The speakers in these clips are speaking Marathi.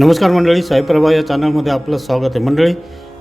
नमस्कार मंडळी साईप्रभा या चॅनलमध्ये आपलं स्वागत आहे. मंडळी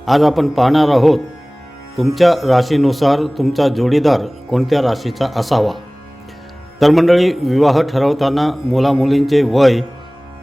आज आपण पाहणार आहोत तुमच्या राशीनुसार तुमचा जोडीदार कोणत्या राशीचा असावा? तर मंडळी विवाह ठरवताना मुलामुलींचे वय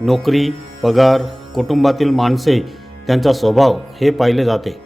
नोकरी पगार कुटुंबातील माणसे त्यांचा स्वभाव हे पाहिले जाते.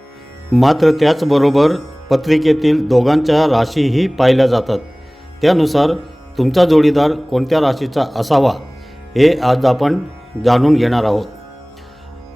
मात्र त्याचबरोबर पत्रिकेतील दोघांच्या राशीही पाहिल्या जातात. त्यानुसार तुमचा जोडीदार कोणत्या राशीचा असावा हे आज आपण जाणून घेणार आहोत.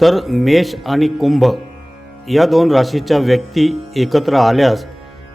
तर मेष आणि कुंभ या दोन राशीच्या व्यक्ती एकत्र आल्यास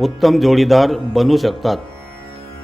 उत्तम जोडीदार बनू शकतात.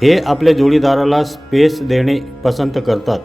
हे आपल्या जोडीदाराला स्पेस देणे पसंत करतात.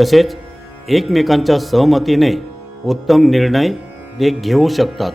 तसेच एकमेकांच्या सहमतीने उत्तम निर्णय ते घेऊ शकतात.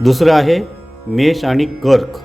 दुसरं आहे मेष आणि कर्क.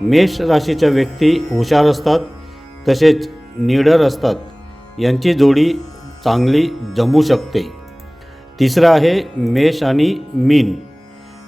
मेष राशीच्या व्यक्ती हुशार असतात तसेच निडर असतात. यांची जोडी चांगली जमू शकते. तिसरं आहे मेष आणि मीन.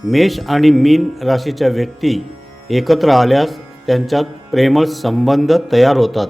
मेष आणि मीन राशीच्या व्यक्ती एकत्र आल्यास त्यांच्यात प्रेमळ संबंध तयार होतात.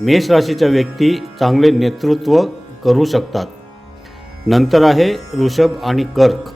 मेष राशीच्या व्यक्ती चांगले नेतृत्व करू शकतात. नंतर आहे ऋषभ आणि कर्क.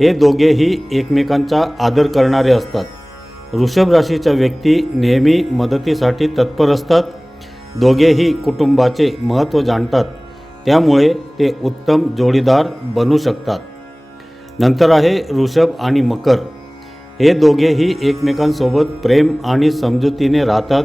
हे दोघेही एकमेकांचा आदर करणारे असतात. ऋषभ राशीच्या व्यक्ती नेहमी मदतीसाठी तत्पर असतात. दोघेही कुटुंबाचे महत्त्व जाणतात. त्यामुळे ते उत्तम जोडीदार बनू शकतात. नंतर आहे ऋषभ आणि मकर. हे दोघेही एकमेकांसोबत प्रेम आणि समजुतीने राहतात.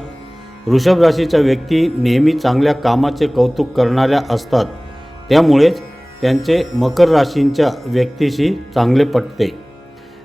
ऋषभ राशीच्या व्यक्ती नेहमी चांगल्या कामाचे कौतुक करणाऱ्या असतात. त्यामुळेच त्यांचे मकर राशींच्या व्यक्तीशी चांगले पटते.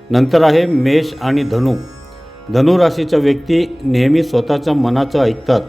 नंतर आहे मेष आणि धनु. धनु राशीच्या व्यक्ती नेहमी स्वतःच्या मनाचं ऐकतात.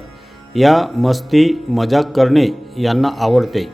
या मस्ती मजाक करणे यांना आवडते.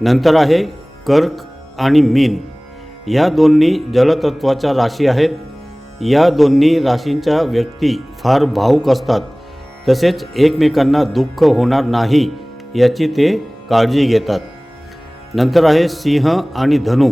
नंतर आहे कर्क आणि मीन. या दोन्ही जलतत्वाच्या राशी आहेत. या दोन्ही राशींच्या व्यक्ती फार भाऊक असतात. तसेच एकमेकांना दुःख होणार नाही याची ते काळजी घेतात. नंतर आहे सिंह आणि धनु.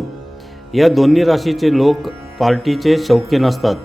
या दोन्ही राशीचे लोक पार्टीचे शौकीन असतात.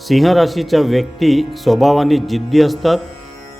सिंह राशीच्या व्यक्ती स्वभावाने जिद्दी असतात.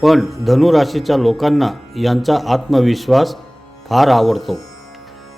पण धनु राशीच्या लोकांना यांचा आत्मविश्वास फार आवडतो.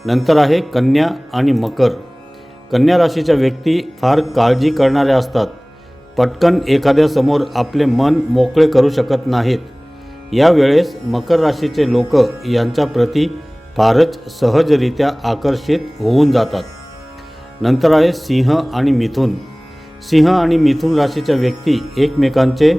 नंतर आहे कन्या आणि मकर. कन्या राशीच्या व्यक्ती फार काळजी करणाऱ्या असतात. पटकन एखाद्यासमोर आपले मन मोकळे करू शकत नाहीत. यावेळेस मकर राशीचे लोक यांच्याप्रती फारच सहजरित्या आकर्षित होऊन जातात. नंतर आहे सिंह आणि मिथुन. सिंह आणि मिथुन राशीच्या व्यक्ती एकमेकांचे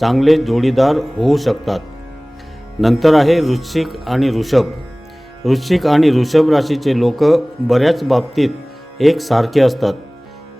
चांगले जोडीदार होऊ शकतात. नंतर आहे वृश्चिक आणि ऋषभ. वृश्चिक आणि ऋषभ राशीचे लोक बऱ्याच बाबतीत एकसारखे असतात.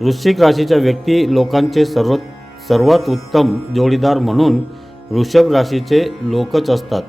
वृश्चिक राशीच्या व्यक्ती लोकांचे सर्व सर्वात उत्तम जोडीदार म्हणून वृषभ राशीचे लोकच असतात.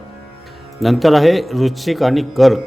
नंतर आहे वृश्चिक आणि कर्क.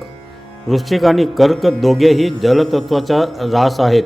वृश्चिक आणि कर्क दोघेही जलतत्वाचा रास आहेत.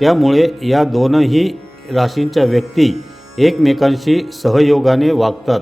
त्यामुळे या दोनही राशींच्या व्यक्ती एकमेकांशी सहयोगाने वागतात.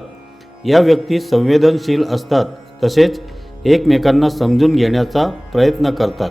या व्यक्ती संवेदनशील असतात तसेच एकमेकांना समजून घेण्याचा प्रयत्न करतात.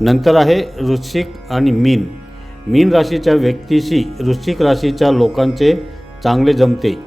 नंतर आहे वृश्चिक आणि मीन. मीन राशीच्या व्यक्तीशी वृश्चिक राशीच्या लोकांचे चांगले जमते.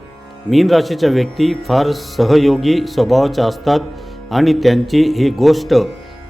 मीन राशीच्या व्यक्ती फार सहयोगी स्वभावाच्या असतात आणि त्यांची ही गोष्ट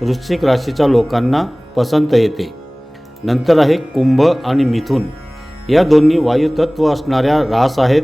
वृश्चिक राशीच्या लोकांना पसंत येते. नंतर आहे कुंभ आणि मिथुन. या दोन्ही वायुतत्व असणाऱ्या रास आहेत.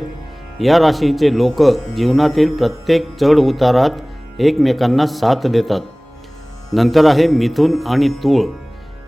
या राशीचे लोक जीवनातील प्रत्येक चढ उतारात एकमेकांना साथ देतात. नंतर आहे मिथुन आणि तूळ.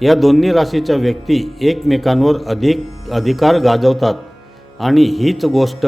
या दोन्ही राशीच्या व्यक्ती एकमेकांवर अधिक अधिकार गाजवतात आणि हीच गोष्ट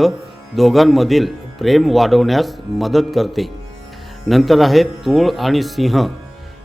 दोघांमधील प्रेम वाढवण्यास मदत करते. नंतर आहे तूळ आणि सिंह.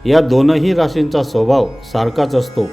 या दोनही राशींचा स्वभाव सारखाच असतो.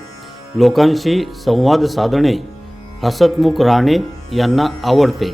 लोकांशी संवाद साधणे हसतमुख राहणे यांना आवडते.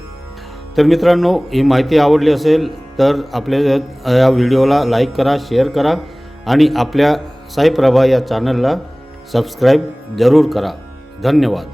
तर मित्रांनो ही माहिती आवडली असेल तर आपल्या या व्हिडिओला लाईक करा शेअर करा आणि आपल्या साईप्रभा या चॅनलला सबस्क्राईब जरूर करा. धन्यवाद.